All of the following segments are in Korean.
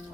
네,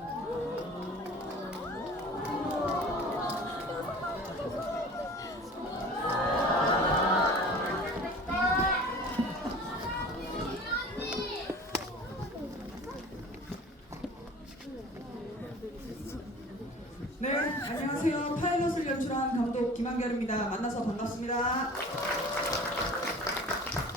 안녕하세요. 파일럿을 연출한 감독 김한결입니다. 만나서 반갑습니다.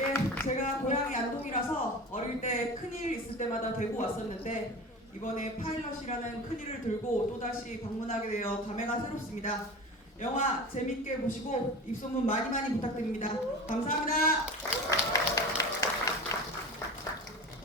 예, 제가 고향이 안동이라서 어릴 때 큰일 있을 때마다 대구 왔었는데 이번에 파일럿이라는 큰일을 들고 또다시 방문하게 되어 감회가 새롭습니다. 영화 재밌게 보시고 입소문 많이 많이 부탁드립니다. 감사합니다.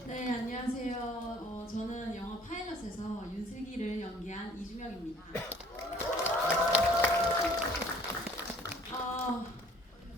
네, 안녕하세요. 어, 저는 영화 파일럿에서 윤슬기를 연기한 이주명입니다. 아,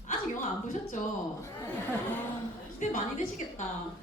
아직 영화 안 보셨죠? 아, 기대 많이 되시겠다.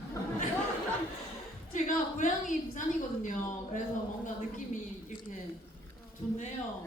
제가 고향이 부산이거든요. 그래서 뭔가 느낌이 이렇게 좋네요.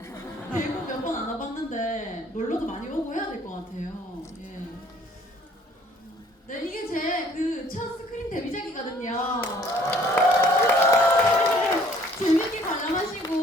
대구 몇 번 안 와봤는데 놀러도 많이 오고 해야 될 것 같아요. 예. 네, 이게 제 그 첫 스크린 데뷔작이거든요. 재밌게 관람하시고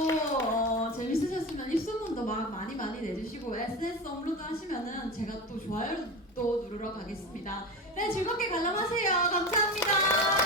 어, 재밌으셨으면 입소문도 막 많이 많이 내주시고 SNS 업로드 하시면은 제가 또 좋아요 또 누르러 가겠습니다. 네, 즐겁게 관람하세요. 감사합니다.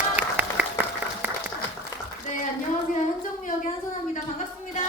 네, 안녕하세요. 현정미 역의 한선아입니다. 반갑습니다.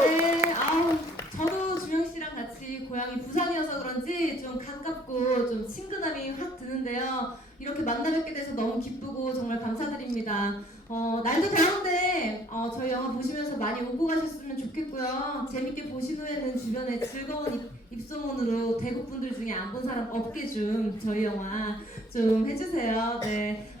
네, 아우, 저도 주영 씨랑 같이 고향이 부산이어서 그런지 좀 가깝고 좀 친근함이 확 드는데요. 이렇게 만나 뵙게 돼서 너무 기쁘고 정말 감사드립니다. 어, 날도 더운데 어, 저희 영화 보시면서 많이 오고 가셨으면 좋겠고요. 재밌게 보신 후에는 주변에 즐거운 입, 입소문으로 대구 분들 중에 안 본 사람 없게 좀 저희 영화 좀 해주세요. 네,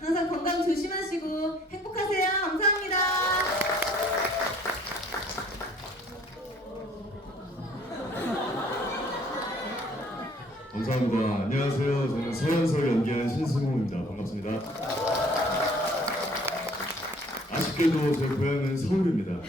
항상 건강 조심하시고 감사합니다. 안녕하세요. 저는 서현설 연기한 신승우입니다. 반갑습니다. 아쉽게도 제 고향은 서울입니다.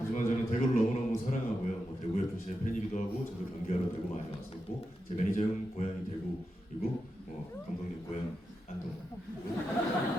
하지만 저는 대구를 너무너무 사랑하고요. 뭐 대구 FC의 팬이기도 하고 저도 경기하러 대구 많이 왔었고 제 매니저 형 고향이 대구이고 뭐 감독님 고향 안동.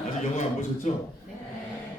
아직 영화 안 보셨죠?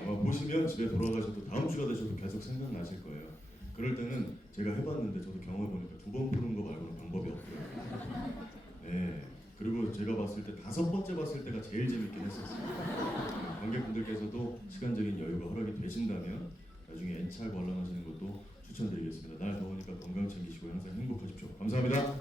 어, 보시면 집에 돌아가셔도 다음 주가 되셔도 계속 생각나실 거예요. 그럴 때는 제가 해봤는데 저도 경험해 보니까 두번 보는 거 말고는 방법이 없더라고요. 네. 그리고 제가 봤을 때 다섯 번째 봤을 때가 제일 재밌긴 했었어요. 네, 관객분들께서도 시간적인 여유가 허락이 되신다면 나중에 N차 관람하시는 것도 추천드리겠습니다. 날 더우니까 건강 챙기시고 항상 행복하십시오. 감사합니다.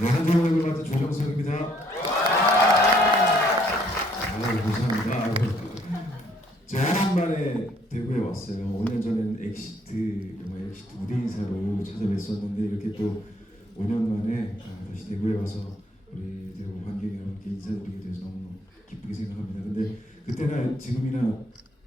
네, 한정역을 맡은 조정석입니다. 아, 감사합니다. 오랜만에 대구에 왔어요. 5년 전에는 엑시트, 영화 엑시트 무대 인사로 찾아뵀었는데 이렇게 또 5년 만에 아, 다시 대구에 와서 우리 대구 관객 여러분께 인사드리게 돼서 너무 기쁘게 생각합니다. 근데 그때나 지금이나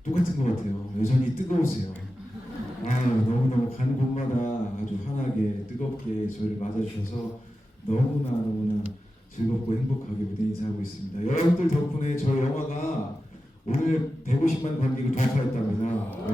똑같은 것 같아요. 여전히 뜨거우세요. 아, 너무너무 가는 곳마다 아주 환하게 뜨겁게 저희를 맞아주셔서 너무나 너무나 즐겁고 행복하게 무대 인사하고 있습니다. 여러분들 덕분에 저 영화가 오늘 150만 관객을 돌파했답니다. 네.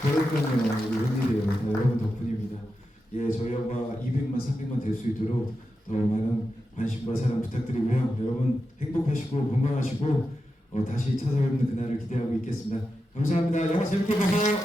그러니까요, 웬일이에요. 다 여러분 덕분입니다. 예, 저희 영화 200만, 300만 될 수 있도록 더 많은 관심과 사랑 부탁드리고요. 여러분 행복하시고 건강하시고 어, 다시 찾아뵙는 그날을 기대하고 있겠습니다. 감사합니다. 영화 재밌게 보세요.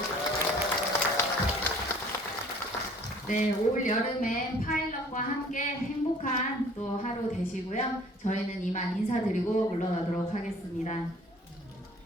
네, 올 여름에 파일럿 과 함께 행복한 또 하루 되시고요. 저희는 이만 인사드리고 물러나도록 하겠습니다.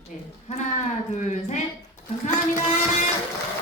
네, 하나, 둘, 셋. 감사합니다.